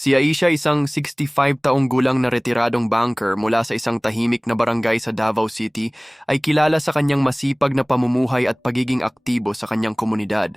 Si Aisha isang 65 taong gulang na retiradong banker mula sa isang tahimik na barangay sa Davao City ay kilala sa kanyang masipag na pamumuhay at pagiging aktibo sa kanyang komunidad.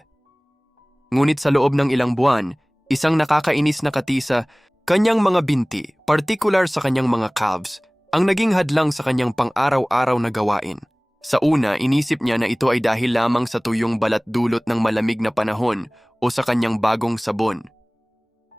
Ngunit sa loob ng ilang buwan, isang nakakainis na katisa, kanyang mga binti, particular sa kanyang mga calves, ang naging hadlang sa kanyang pang-araw-araw na gawain. Sa una, inisip niya na ito ay dahil lamang sa tuyong balat dulot ng malamig na panahon o sa kanyang bagong sabon.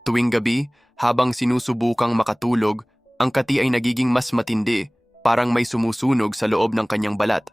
Tuwing gabi, habang sinusubukang makatulog, ang kati ay nagiging mas matindi, parang may sumusunog sa loob ng kanyang balat.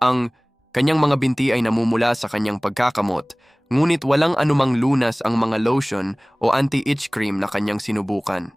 Ang kanyang mga binti ay namumula sa kanyang pagkakamot, ngunit walang anumang lunas ang mga lotion o anti-itch cream na kanyang sinubukan.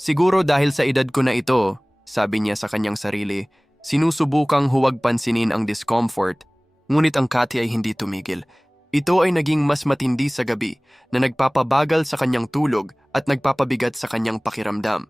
Siguro dahil sa edad ko na ito, sabi niya sa kanyang sarili, sinusubukang huwag pansinin ang discomfort, ngunit ang kati ay hindi tumigil. Ito ay naging mas matindi sa gabi na nagpapabagal sa kanyang tulog at nagpapabigat sa kanyang pakiramdam.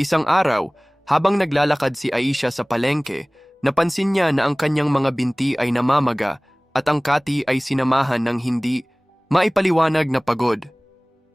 Isang araw, habang naglalakad si Aisha sa palengke, napansin niya na ang kanyang mga binti ay namamaga at ang kati ay sinamahan ng hindi maipaliwanag na pagod.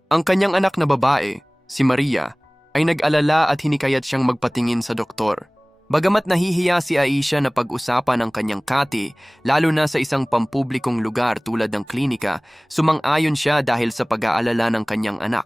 Ang kanyang anak na babae, si Maria, ay nag-alala at hinikayat siyang magpatingin sa doktor. Bagamat nahihiya si Aisha na pag-usapan ang kanyang kati, lalo na sa isang pampublikong lugar tulad ng klinika, sumang-ayon siya dahil sa pag-aalala ng kanyang anak.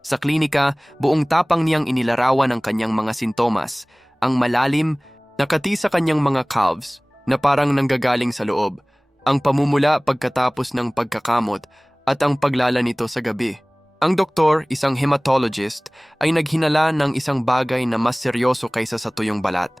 Sa klinika, buong tapang niyang inilarawan ang kanyang mga sintomas, ang malalim, nakati sa kanyang mga calves, na parang nanggagaling sa loob, ang pamumula pagkatapos ng pagkakamot at ang paglala nito sa gabi. Ang doktor, isang hematologist, ay naghinala ng isang bagay na mas seryoso kaysa sa tuyong balat.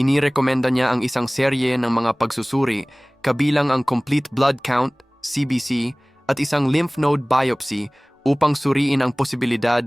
Inirekomenda niya ang isang serye ng mga pagsusuri kabilang ang complete blood count, CBC, at isang lymph node biopsy upang suriin ang posibilidad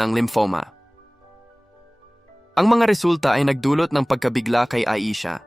ng lymphoma. Ang mga resulta ay nagdulot ng pagkabigla kay Aisha.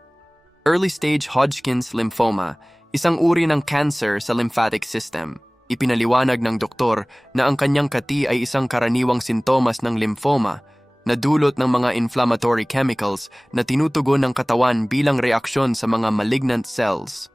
Early stage Hodgkin's lymphoma, isang uri ng cancer sa lymphatic system. Ipinaliwanag ng doktor na ang kanyang kati ay isang karaniwang sintomas ng lymphoma na dulot ng mga inflammatory chemicals na tinutugon ng katawan bilang reaksyon sa mga malignant cells.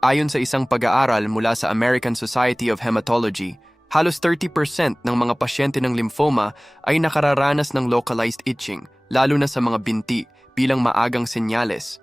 Ayon sa isang pag-aaral mula sa American Society of Hematology, halos 30% ng mga pasyente ng lymphoma ay nakararanas ng localized itching, lalo na sa mga binti, bilang maagang senyales.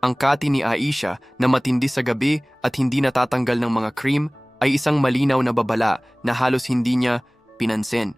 Ang kati ni Aisha na matindi sa gabi at hindi natatanggal ng mga cream ay isang malinaw na babala na halos hindi niya pinansin.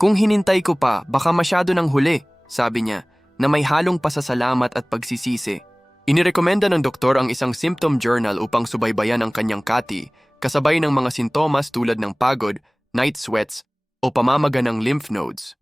Kung hinintay ko pa, baka masyado ng huli, sabi niya, na may halong pasasalamat at pagsisisi. Inirekomenda ng doktor ang isang symptom journal upang subaybayan ang kanyang kati, kasabay ng mga sintomas tulad ng pagod, night sweats, o pamamaga ng lymph nodes.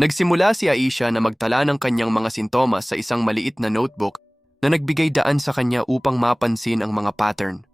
Nagsimula si Aisha na magtala ng kanyang mga sintomas sa isang maliit na notebook na nagbigay daan sa kanya upang mapansin ang mga pattern.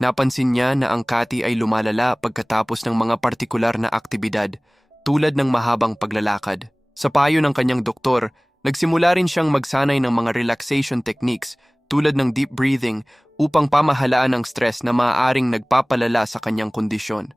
Napansin niya na ang kati ay lumalala pagkatapos ng mga partikular na aktibidad tulad ng mahabang paglalakad. Sa payo ng kanyang doktor, nagsimula rin siyang magsanay ng mga relaxation techniques tulad ng deep breathing upang pamahalaan ang stress na maaaring nagpapalala sa kanyang kondisyon.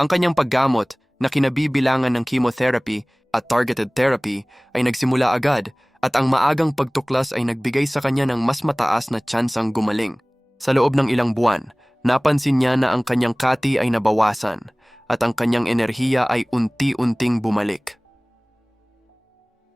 Ang kanyang paggamot na kinabibilangan ng chemotherapy at targeted therapy ay nagsimula agad at ang maagang pagtuklas ay nagbigay sa kanya ng mas mataas na tsansang gumaling. Sa loob ng ilang buwan, napansin niya na ang kanyang kati ay nabawasan at ang kanyang enerhiya ay unti-unting bumalik.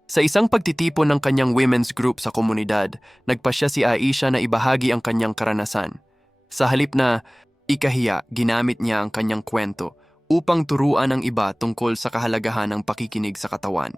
Sa isang pagtitipon ng kanyang women's group sa komunidad, nagpasya si Aisha na ibahagi ang kanyang karanasan. Sa halip na ikahiya, ginamit niya ang kanyang kwento upang turuan ang iba tungkol sa kahalagahan ng pakikinig sa katawan.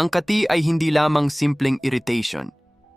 Ang kati ay hindi lamang simpleng irritation.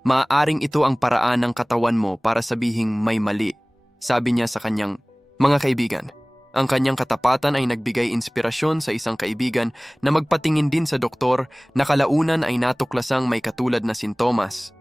Maaaring ito ang paraan ng katawan mo para sabihing may mali, sabi niya sa kanyang mga kaibigan. Ang kanyang katapatan ay nagbigay inspirasyon sa isang kaibigan na magpatingin din sa doktor na kalaunan ay natuklasang may katulad na sintomas.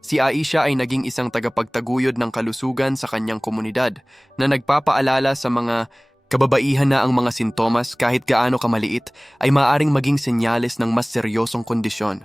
Si Aisha ay naging isang tagapagtaguyod ng kalusugan sa kanyang komunidad na nagpapaalala sa mga kababaihan na ang mga sintomas kahit gaano kamaliit ay maaring maging senyales ng mas seryosong kondisyon.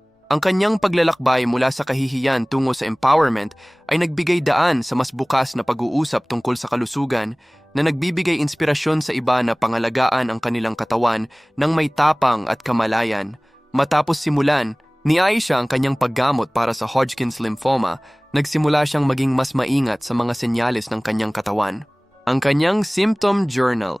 Ang kanyang paglalakbay mula sa kahihiyan tungo sa empowerment ay nagbigay daan sa mas bukas na pag-uusap tungkol sa kalusugan na nagbibigay inspirasyon sa iba na pangalagaan ang kanilang katawan ng may tapang at kamalayan. Matapos simulan, ni Aisha ang kanyang paggamot para sa Hodgkin's lymphoma, nagsimula siyang maging mas maingat sa mga senyales ng kanyang katawan. Ang kanyang symptom journal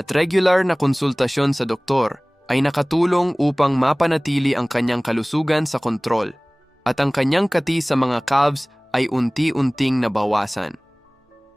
at regular na konsultasyon sa doktor ay nakatulong upang mapanatili ang kanyang kalusugan sa kontrol at ang kanyang kati sa mga calves ay unti-unting nabawasan.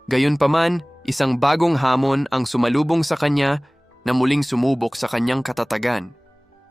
Gayunpaman, isang bagong hamon ang sumalubong sa kanya na muling sumubok sa kanyang katatagan.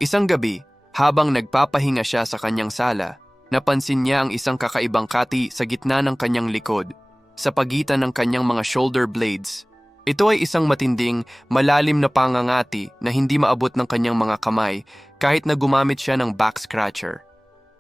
Isang gabi, habang nagpapahinga siya sa kanyang sala, napansin niya ang isang kakaibang kati sa gitna ng kanyang likod, sa pagitan ng kanyang mga shoulder blades. Ito ay isang matinding, malalim na pangangati na hindi maabot ng kanyang mga kamay kahit na gumamit siya ng back scratcher.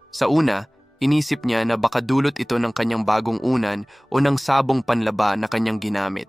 Sa una, inisip niya na baka dulot ito ng kanyang bagong unan o ng sabong panlaba na kanyang ginamit.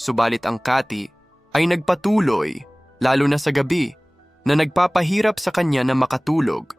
Subalit ang kati ay nagpatuloy, lalo na sa gabi, na nagpapahirap sa kanya na makatulog.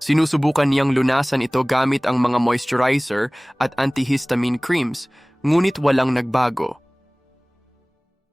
Sinusubukan niyang lunasan ito gamit ang mga moisturizer at antihistamine creams, ngunit walang nagbago.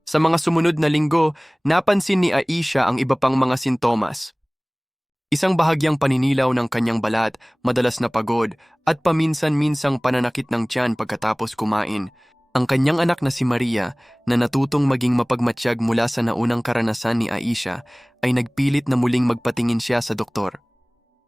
Sa mga sumunod na linggo, napansin ni Aisha ang iba pang mga sintomas. Isang bahagyang paninilaw ng kanyang balat, madalas na pagod, at paminsan-minsang pananakit ng tiyan pagkatapos kumain. Ang kanyang anak na si Maria, na natutong maging mapagmatsyag mula sa naunang karanasan ni Aisha, ay nagpilit na muling magpatingin siya sa doktor.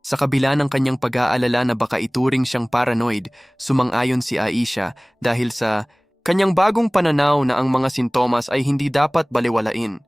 Sa kabila ng kanyang pag-aalala na baka ituring siyang paranoid, sumang-ayon si Aisha dahil sa kanyang bagong pananaw na ang mga sintomas ay hindi dapat baliwalain.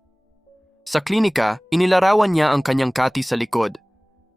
Sa klinika, inilarawan niya ang kanyang kati sa likod,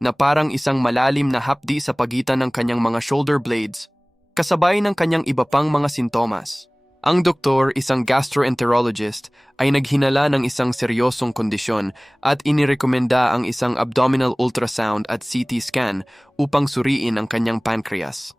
na parang isang malalim na hapdi sa pagitan ng kanyang mga shoulder blades, kasabay ng kanyang iba pang mga sintomas. Ang doktor, isang gastroenterologist, ay naghinala ng isang seryosong kondisyon at inirekomenda ang isang abdominal ultrasound at CT scan upang suriin ang kanyang pancreas.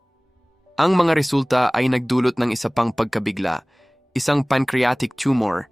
Ang mga resulta ay nagdulot ng isa pang pagkabigla, isang pancreatic tumor,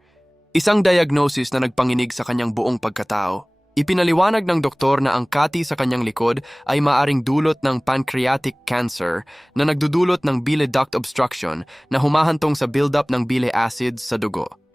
isang diagnosis na nagpanginig sa kanyang buong pagkatao. Ipinaliwanag ng doktor na ang kati sa kanyang likod ay maaring dulot ng pancreatic cancer na nagdudulot ng bile duct obstruction na humahantong sa buildup ng bile acids sa dugo.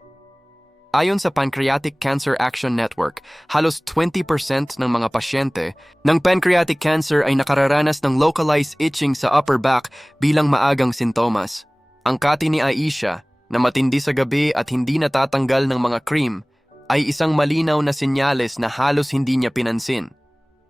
Ayon sa Pancreatic Cancer Action Network, halos 20% ng mga pasyente ng pancreatic cancer ay nakararanas ng localized itching sa upper back bilang maagang sintomas. Ang kati ni Aisha, na matindi sa gabi at hindi natatanggal ng mga cream, ay isang malinaw na senyales na halos hindi niya pinansin.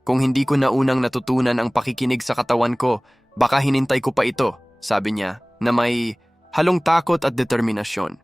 Kung hindi ko na unang natutunan ang pakikinig sa katawan ko, baka hinintay ko pa ito, sabi niya, na may halong takot at determinasyon.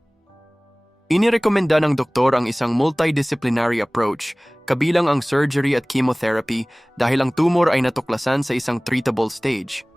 Inirekomenda ng doktor ang isang multidisciplinary approach, kabilang ang surgery at chemotherapy dahil ang tumor ay natuklasan sa isang treatable stage.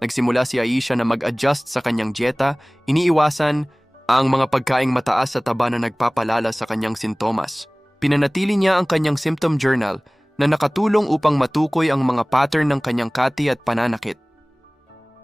Nagsimula si Aisha na mag-adjust sa kanyang dieta, iniiwasan ang mga pagkaing mataas sa taba na nagpapalala sa kanyang sintomas. Pinanatili niya ang kanyang symptom journal na nakatulong upang matukoy ang mga pattern ng kanyang kati at pananakit.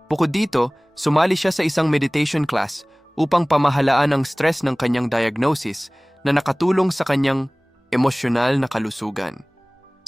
Bukod dito, sumali siya sa isang meditation class upang pamahalaan ang stress ng kanyang diagnosis na nakatulong sa kanyang emosyonal na kalusugan.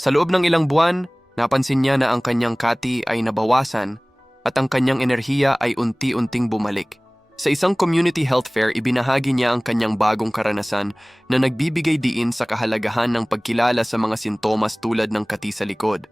Sa loob ng ilang buwan, napansin niya na ang kanyang kati ay nabawasan at ang kanyang enerhiya ay unti-unting bumalik. Sa isang community health fair, ibinahagi niya ang kanyang bagong karanasan na nagbibigay diin sa kahalagahan ng pagkilala sa mga sintomas tulad ng kati sa likod.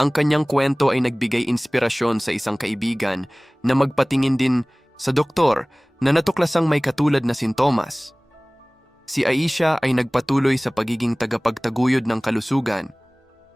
Ang kanyang kwento ay nagbigay inspirasyon sa isang kaibigan na magpatingin din sa doktor na natuklasang may katulad na sintomas. Si Aisha ay nagpatuloy sa pagiging tagapagtaguyod ng kalusugan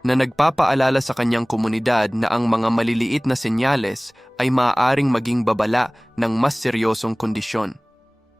na nagpapaalala sa kanyang komunidad na ang mga maliliit na senyales ay maaaring maging babala ng mas seryosong kondisyon.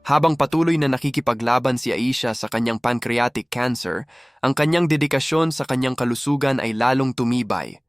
Habang patuloy na nakikipaglaban si Aisha sa kanyang pancreatic cancer, ang kanyang dedikasyon sa kanyang kalusugan ay lalong tumibay.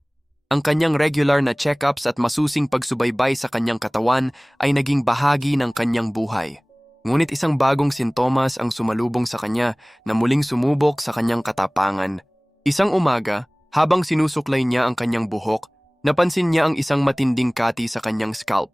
Ang kanyang regular na check-ups at masusing pagsubaybay sa kanyang katawan ay naging bahagi ng kanyang buhay. Ngunit isang bagong sintomas ang sumalubong sa kanya na muling sumubok sa kanyang katapangan. Isang umaga, habang sinusuklay niya ang kanyang buhok, napansin niya ang isang matinding kati sa kanyang scalp,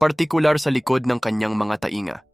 partikular sa likod ng kanyang mga tainga.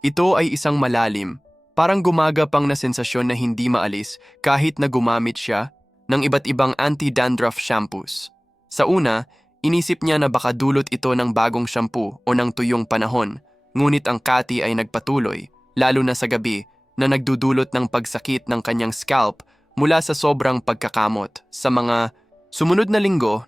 Ito ay isang malalim, parang gumagapang na sensasyon na hindi maalis kahit na gumamit siya ng iba't ibang anti-dandruff shampoos. Sa una, inisip niya na baka dulot ito ng bagong shampoo o ng tuyong panahon, ngunit ang kati ay nagpatuloy, lalo na sa gabi, na nagdudulot ng pagsakit ng kanyang scalp mula sa sobrang pagkakamot. Sa mga sumunod na linggo,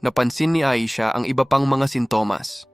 napansin ni Aisha ang iba pang mga sintomas.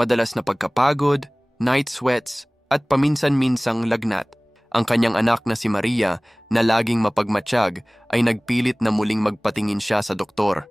Madalas na pagkapagod, night sweats, at paminsan-minsang lagnat. Ang kanyang anak na si Maria, na laging mapagmatsyag, ay nagpilit na muling magpatingin siya sa doktor.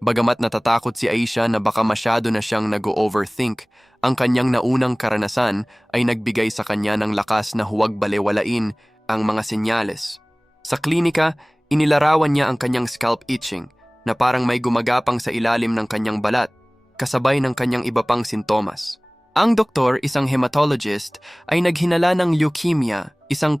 Bagamat natatakot si Aisha na baka masyado na siyang nag-overthink, ang kanyang naunang karanasan ay nagbigay sa kanya ng lakas na huwag balewalain ang mga senyales. Sa klinika, inilarawan niya ang kanyang scalp itching na parang may gumagapang sa ilalim ng kanyang balat, kasabay ng kanyang iba pang sintomas. Ang doktor, isang hematologist, ay naghinala ng leukemia, isang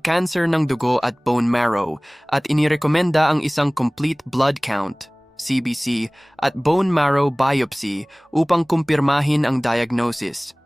cancer ng dugo at bone marrow, at inirekomenda ang isang complete blood count, CBC, at bone marrow biopsy upang kumpirmahin ang diagnosis.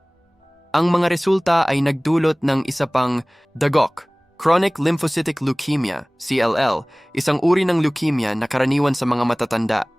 Ang mga resulta ay nagdulot ng isa pang DAGOC, Chronic Lymphocytic Leukemia, CLL, isang uri ng leukemia na karaniwan sa mga matatanda.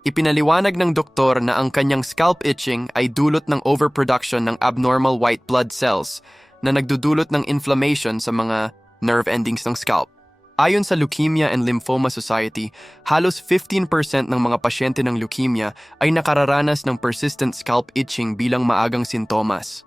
Ipinaliwanag ng doktor na ang kanyang scalp itching ay dulot ng overproduction ng abnormal white blood cells na nagdudulot ng inflammation sa mga nerve endings ng scalp. Ayon sa Leukemia and Lymphoma Society, halos 15% ng mga pasyente ng leukemia ay nakararanas ng persistent scalp itching bilang maagang sintomas.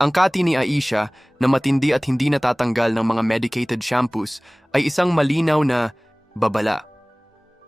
Ang kati ni Aisha na matindi at hindi natatanggal ng mga medicated shampoos ay isang malinaw na babala.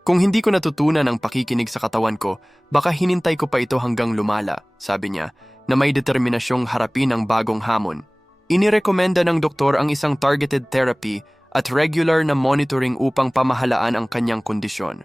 Kung hindi ko natutunan ang pakikinig sa katawan ko, baka hinintay ko pa ito hanggang lumala, sabi niya, na may determinasyong harapin ang bagong hamon. Inirekomenda ng doktor ang isang targeted therapy at regular na monitoring upang pamahalaan ang kanyang kondisyon.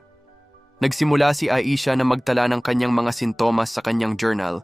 Nagsimula si Aisha na magtala ng kanyang mga sintomas sa kanyang journal,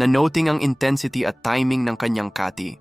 na noting ang intensity at timing ng kanyang kati.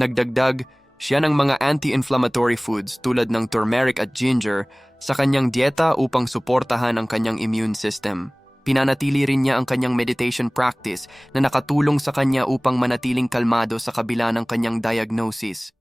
Nagdagdag siya ng mga anti-inflammatory foods tulad ng turmeric at ginger sa kanyang dieta upang suportahan ang kanyang immune system. Pinanatili rin niya ang kanyang meditation practice na nakatulong sa kanya upang manatiling kalmado sa kabila ng kanyang diagnosis.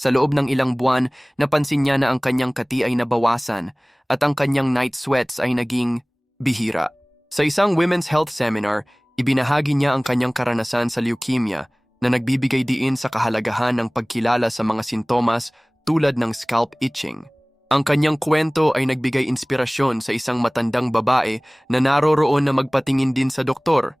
Sa loob ng ilang buwan, napansin niya na ang kanyang kati ay nabawasan at ang kanyang night sweats ay naging bihira. Sa isang women's health seminar, ibinahagi niya ang kanyang karanasan sa leukemia na nagbibigay diin sa kahalagahan ng pagkilala sa mga sintomas tulad ng scalp itching. Ang kanyang kwento ay nagbigay inspirasyon sa isang matandang babae na naroroon na magpatingin din sa doktor.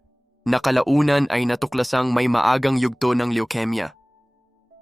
Nakalaunan ay natuklasang may maagang yugto ng leukemia.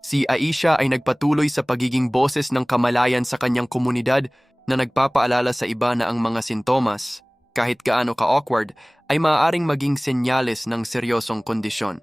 Si Aisha ay nagpatuloy sa pagiging boses ng kamalayan sa kanyang komunidad na nagpapaalala sa iba na ang mga sintomas, kahit gaano ka-awkward, ay maaaring maging senyales ng seryosong kondisyon.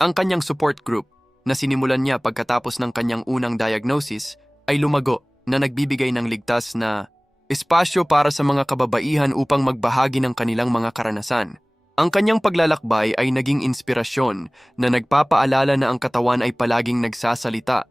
Ang kanyang support group, na sinimulan niya pagkatapos ng kanyang unang diagnosis, ay lumago na nagbibigay ng ligtas na espasyo para sa mga kababaihan upang magbahagi ng kanilang mga karanasan. Ang kanyang paglalakbay ay naging inspirasyon na nagpapaalala na ang katawan ay palaging nagsasalita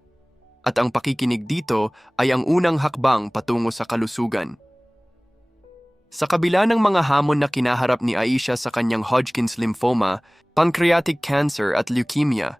at ang pakikinig dito ay ang unang hakbang patungo sa kalusugan. Sa kabila ng mga hamon na kinaharap ni Aisha sa kanyang Hodgkin's lymphoma, pancreatic cancer at leukemia,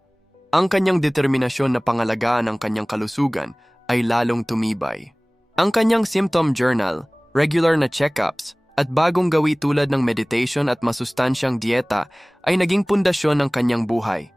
ang kanyang determinasyon na pangalagaan ang kanyang kalusugan ay lalong tumibay. Ang kanyang symptom journal, regular na checkups, at bagong gawi tulad ng meditation at masustansyang dieta ay naging pundasyon ng kanyang buhay.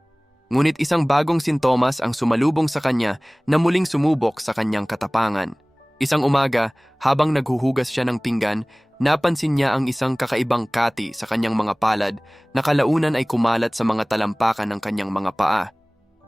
Ngunit isang bagong sintomas ang sumalubong sa kanya na muling sumubok sa kanyang katapangan. Isang umaga, habang naghuhugas siya ng pinggan, napansin niya ang isang kakaibang kati sa kanyang mga palad na kalaunan ay kumalat sa mga talampakan ng kanyang mga paa.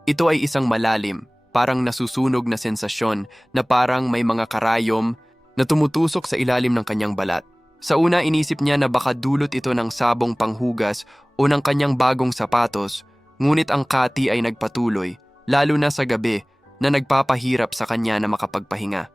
Ito ay isang malalim, parang nasusunog na sensasyon na parang may mga karayom na tumutusok sa ilalim ng kanyang balat. Sa una inisip niya na baka dulot ito ng sabong panghugas o ng kanyang bagong sapatos, ngunit ang kati ay nagpatuloy, lalo na sa gabi na nagpapahirap sa kanya na makapagpahinga.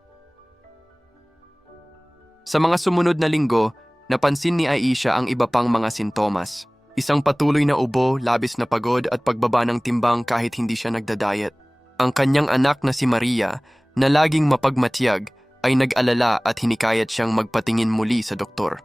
Sa mga sumunod na linggo, napansin ni Aisha ang iba pang mga sintomas. Isang patuloy na ubo, labis na pagod at pagbaba ng timbang kahit hindi siya nagda-diet. Ang kanyang anak na si Maria, na laging mapagmatiyag, ay nag-alala at hinikayat siyang magpatingin muli sa doktor.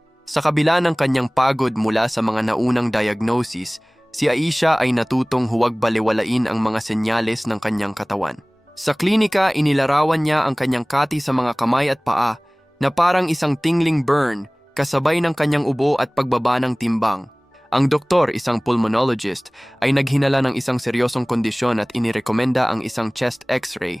Sa kabila ng kanyang pagod mula sa mga naunang diagnosis, si Aisha ay natutong huwag baliwalain ang mga senyales ng kanyang katawan. Sa klinika, inilarawan niya ang kanyang kati sa mga kamay at paa na parang isang tingling burn kasabay ng kanyang ubo at pagbaba ng timbang. Ang doktor, isang pulmonologist, ay naghinala ng isang seryosong kondisyon at inirekomenda ang isang chest x-ray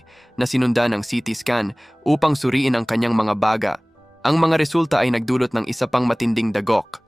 na sinundan ng CT scan upang suriin ang kanyang mga baga. Ang mga resulta ay nagdulot ng isa pang matinding dagok,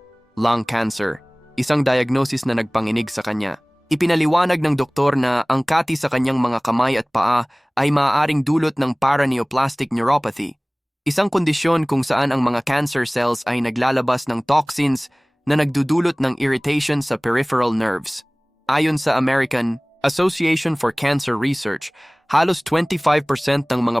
lung cancer, isang diagnosis na nagpanginig sa kanya. Ipinaliwanag ng doktor na ang kati sa kanyang mga kamay at paa ay maaaring dulot ng paraneoplastic neuropathy, isang kondisyon kung saan ang mga cancer cells ay naglalabas ng toxins na nagdudulot ng irritation sa peripheral nerves. Ayon sa American Association for Cancer Research, halos 25% ng mga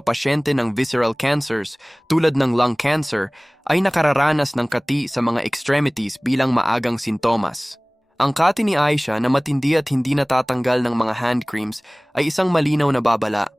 pasyente ng visceral cancers tulad ng lung cancer ay nakararanas ng kati sa mga extremities bilang maagang sintomas. Ang kati ni Aisha na matindi at hindi natatanggal ng mga hand creams ay isang malinaw na babala.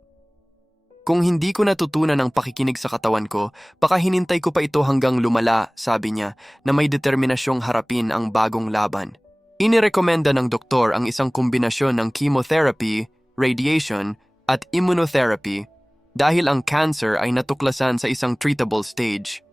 Kung hindi ko natutunan ang pakikinig sa katawan ko, baka hinintay ko pa ito hanggang lumala, sabi niya, na may determinasyong harapin ang bagong laban. Inirekomenda ng doktor ang isang kombinasyon ng chemotherapy, radiation, at immunotherapy dahil ang cancer ay natuklasan sa isang treatable stage.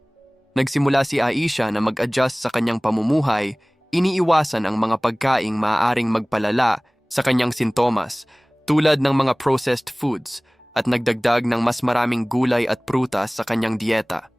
Nagsimula si Aisha na mag-adjust sa kanyang pamumuhay, iniiwasan ang mga pagkaing maaaring magpalala sa kanyang sintomas tulad ng mga processed foods at nagdagdag ng mas maraming gulay at prutas sa kanyang dieta.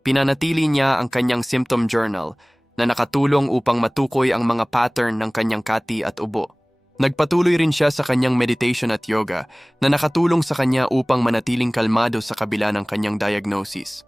Pinanatili niya ang kanyang symptom journal na nakatulong upang matukoy ang mga pattern ng kanyang kati at ubo. Nagpatuloy rin siya sa kanyang meditation at yoga na nakatulong sa kanya upang manatiling kalmado sa kabila ng kanyang diagnosis.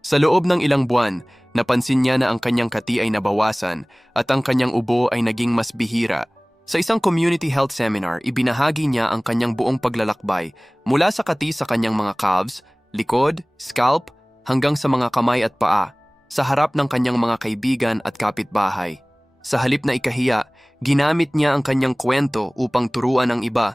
Sa loob ng ilang buwan, napansin niya na ang kanyang kati ay nabawasan at ang kanyang ubo ay naging mas bihira. Sa isang community health seminar, ibinahagi niya ang kanyang buong paglalakbay mula sa kati sa kanyang mga calves, likod, scalp, hanggang sa mga kamay at paa, sa harap ng kanyang mga kaibigan at kapitbahay. Sa halip na ikahiya, ginamit niya ang kanyang kwento upang turuan ang iba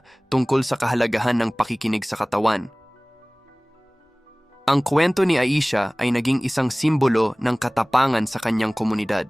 tungkol sa kahalagahan ng pakikinig sa katawan. Ang kwento ni Aisha ay naging isang simbolo ng katapangan sa kanyang komunidad.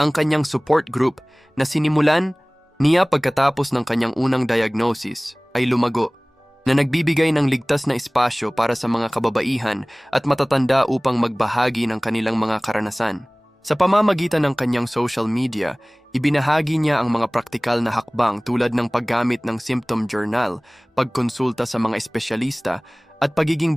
Ang kanyang support group na sinimulan niya pagkatapos ng kanyang unang diagnosis ay lumago na nagbibigay ng ligtas na espasyo para sa mga kababaihan at matatanda upang magbahagi ng kanilang mga karanasan. Sa pamamagitan ng kanyang social media, ibinahagi niya ang mga praktikal na hakbang tulad ng paggamit ng symptom journal, pagkonsulta sa mga espesyalista, at pagiging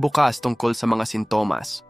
bukas tungkol sa mga sintomas.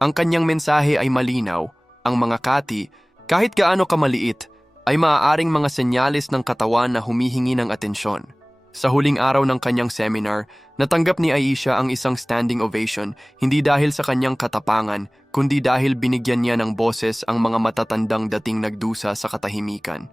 Ang kanyang mensahe ay malinaw, ang mga kati, kahit gaano kamaliit, ay maaaring mga senyales ng katawan na humihingi ng atensyon. Sa huling araw ng kanyang seminar, natanggap ni Aisha ang isang standing ovation hindi dahil sa kanyang katapangan, kundi dahil binigyan niya ng boses ang mga matatandang dating nagdusa sa katahimikan.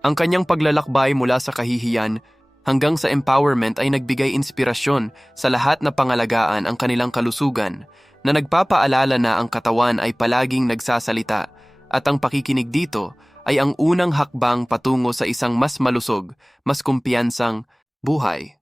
Ang kanyang paglalakbay mula sa kahihiyan hanggang sa empowerment ay nagbigay inspirasyon sa lahat na pangalagaan ang kanilang kalusugan na nagpapaalala na ang katawan ay palaging nagsasalita at ang pakikinig dito ay ang unang hakbang patungo sa isang mas malusog, mas kumpiyansang buhay.